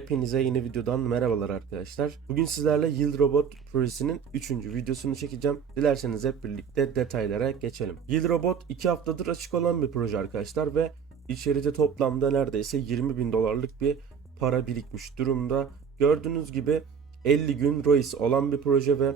Hepinize yeni videodan merhabalar arkadaşlar. Bugün sizlerle Yield Robot projesinin 3. videosunu çekeceğim. Dilerseniz hep birlikte detaylara geçelim. Yield Robot 2 haftadır açık olan bir proje arkadaşlar ve içeride toplamda neredeyse 20 bin dolarlık bir para birikmiş durumda. Gördüğünüz gibi 50 gün ROIS olan bir proje ve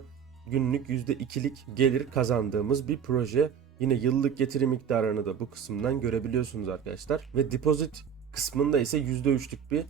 günlük %2'lik gelir kazandığımız bir proje. Yine yıllık getiri miktarını da bu kısımdan görebiliyorsunuz arkadaşlar. Ve deposit kısmında ise %3'lük bir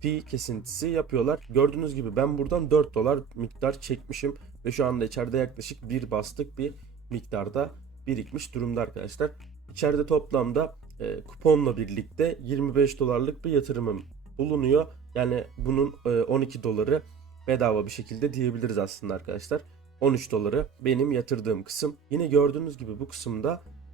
pi kesintisi yapıyorlar. Gördüğünüz gibi ben buradan 4 dolar miktar çekmişim ve şu anda içeride yaklaşık bir bastık bir miktarda birikmiş durumda arkadaşlar. İçeride toplamda e, kuponla birlikte 25 dolarlık bir yatırımım bulunuyor. Yani bunun e, 12 doları bedava bir şekilde diyebiliriz aslında arkadaşlar. 13 doları benim yatırdığım kısım. Yine gördüğünüz gibi bu kısımda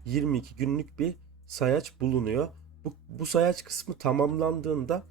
22 günlük bir sayaç bulunuyor. Bu, bu sayaç kısmı tamamlandığında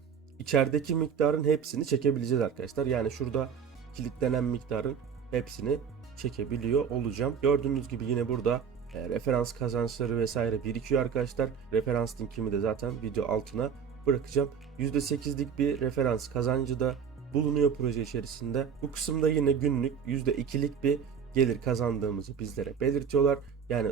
içerideki miktarın hepsini çekebileceğiz arkadaşlar. Yani şurada kilitlenen miktarın hepsini çekebiliyor olacağım. Gördüğünüz gibi yine burada e, referans kazançları vesaire birikiyor arkadaşlar. Referans linkimi de zaten video altına bırakacağım. %8'lik bir referans kazancı da bulunuyor proje içerisinde. Bu kısımda yine günlük %2'lik bir gelir kazandığımızı bizlere belirtiyorlar. Yani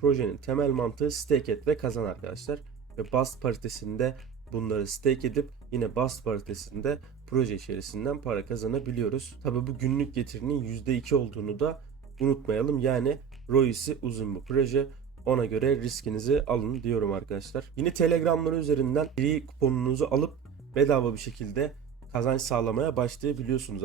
projenin temel mantığı stake et ve kazan arkadaşlar. Ve BAST paritesinde bunları stake edip yine BAST paritesinde proje içerisinden para kazanabiliyoruz. Tabi bu günlük getirinin %2 olduğunu da unutmayalım. Yani ROI'si uzun bu proje. Ona göre riskinizi alın diyorum arkadaşlar. Yine Telegramları üzerinden free kuponunuzu alıp bedava bir şekilde kazanç sağlamaya başlayabiliyorsunuz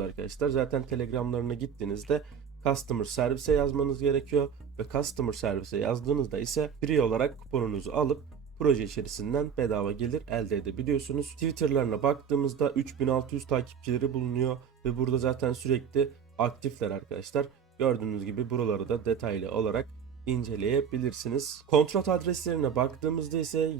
arkadaşlar. Zaten Telegramlarına gittiğinizde Customer Service'e yazmanız gerekiyor ve Customer Service'e yazdığınızda ise free olarak kuponunuzu alıp proje içerisinden bedava gelir elde edebiliyorsunuz. Twitter'larına baktığımızda 3600 takipçileri bulunuyor ve burada zaten sürekli aktifler arkadaşlar. Gördüğünüz gibi buraları da detaylı olarak inceleyebilirsiniz. Kontrat adreslerine baktığımızda ise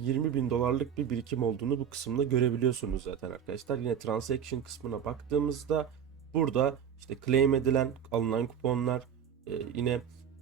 20 bin dolarlık bir birikim olduğunu bu kısımda görebiliyorsunuz zaten arkadaşlar. Yine transaction kısmına baktığımızda burada işte claim edilen alınan kuponlar e, yine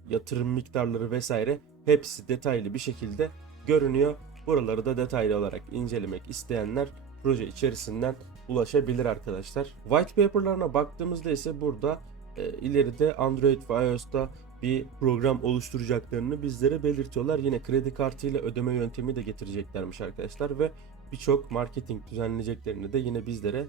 yatırım miktarları vesaire hepsi detaylı bir şekilde görünüyor. Buraları da detaylı olarak incelemek isteyenler proje içerisinden ulaşabilir arkadaşlar. White paper'larına baktığımızda ise burada e, ileride Android ve iOS'ta bir program oluşturacaklarını bizlere belirtiyorlar. Yine kredi kartıyla ödeme yöntemi de getireceklermiş arkadaşlar ve birçok marketing düzenleyeceklerini de yine bizlere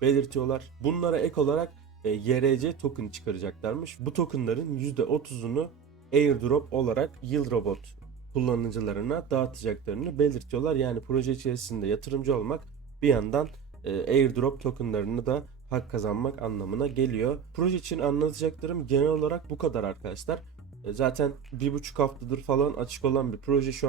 belirtiyorlar. Bunlara ek olarak e, YRC token çıkaracaklarmış. Bu tokenların %30'unu airdrop olarak Yield Robot kullanıcılarına dağıtacaklarını belirtiyorlar. Yani proje içerisinde yatırımcı olmak bir yandan e, airdrop tokenlarını da hak kazanmak anlamına geliyor. Proje için anlatacaklarım genel olarak bu kadar arkadaşlar. E, Zaten bir buçuk haftadır falan açık olan bir proje şu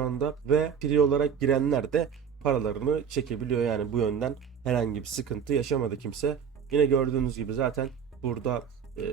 anda ve free olarak girenler de paralarını çekebiliyor yani bu yönden herhangi bir sıkıntı yaşamadı kimse. Yine gördüğünüz gibi zaten burada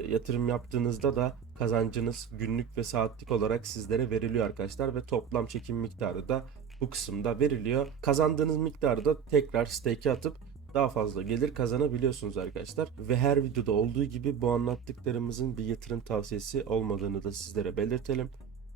yatırım yaptığınızda da kazancınız günlük ve saatlik olarak sizlere veriliyor arkadaşlar ve toplam çekim miktarı da bu kısımda veriliyor. Kazandığınız miktarı da tekrar stake'e atıp daha fazla gelir kazanabiliyorsunuz arkadaşlar. Ve her videoda olduğu gibi bu anlattıklarımızın bir yatırım tavsiyesi olmadığını da sizlere belirtelim.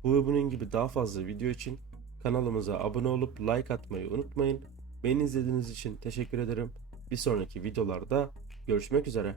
Bu ve bunun gibi daha fazla video için kanalımıza abone olup like atmayı unutmayın. Beni izlediğiniz için teşekkür ederim. Bir sonraki videolarda görüşmek üzere.